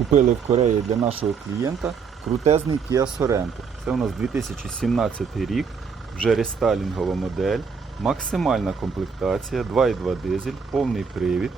Купили в Кореї для нашого клієнта крутезний Kia Sorento. Це у нас 2017 рік, вже рестайлінгова модель, максимальна комплектація, 2.2 дизель, повний привід,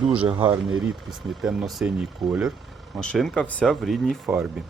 дуже гарний рідкісний темно-синій колір. Машинка вся в рідній фарбі.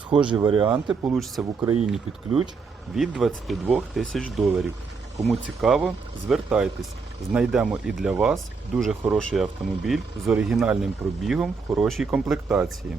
Схожі варіанти получаться в Україні під ключ від 22 тисяч доларів. Кому цікаво, звертайтесь. Знайдемо і для вас дуже хороший автомобіль з оригінальним пробігом в хорошій комплектації.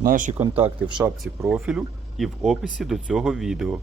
Наші контакти в шапці профілю і в описі до цього відео.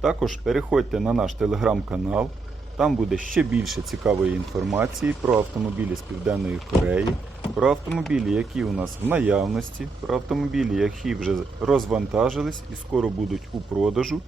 Також переходьте на наш телеграм-канал. Там буде ще більше цікавої інформації про автомобілі з Південної Кореї, про автомобілі, які у нас в наявності, про автомобілі, які вже розвантажились і скоро будуть у продажу,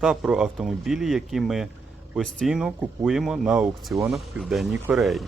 та про автомобілі, які ми постійно купуємо на аукціонах в Південній Кореї,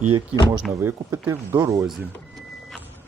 і які можна викупити в дорозі.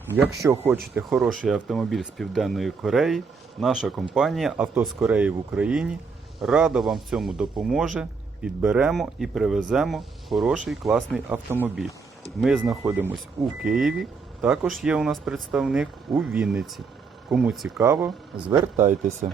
Якщо хочете хороший автомобіль з Південної Кореї, наша компанія Авто з Кореї в Україні радо вам в цьому допоможе. Підберемо і привеземо хороший класний автомобіль. Ми знаходимося у Києві. Також є у нас представник у Вінниці. Кому цікаво, звертайтеся.